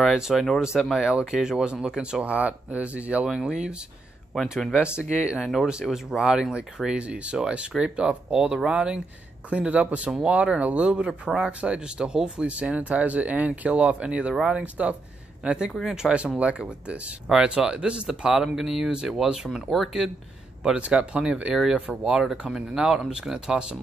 Alright, so I noticed that my alocasia wasn't looking so hot. There's these yellowing leaves. Went to investigate and I noticed it was rotting like crazy. So I scraped off all the rotting, cleaned it up with some water and a little bit of peroxide just to hopefully sanitize it and kill off any of the rotting stuff. And I think we're going to try some leca with this. Alright, so this is the pot I'm going to use. It was from an orchid, but it's got plenty of area for water to come in and out. I'm just going to toss some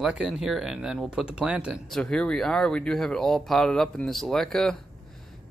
leca in here and then we'll put the plant in. So here we are. We do have it all potted up in this leca.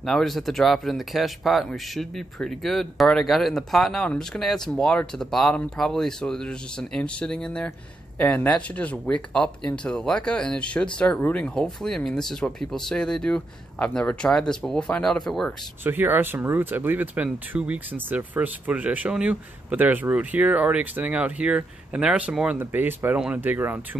Now we just have to drop it in the cachepot and we should be pretty good. Alright, I got it in the pot now and I'm just going to add some water to the bottom probably so there's just an inch sitting in there. And that should just wick up into the leca and it should start rooting hopefully. I mean this is what people say they do. I've never tried this but we'll find out if it works. So here are some roots. I believe it's been two weeks since the first footage i've shown you but there's root here already extending out here and there are some more in the base but i don't want to dig around too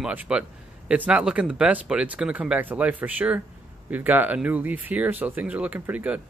much. But it's not looking the best but it's going to come back to life for sure we've got a new leaf here so things are looking pretty good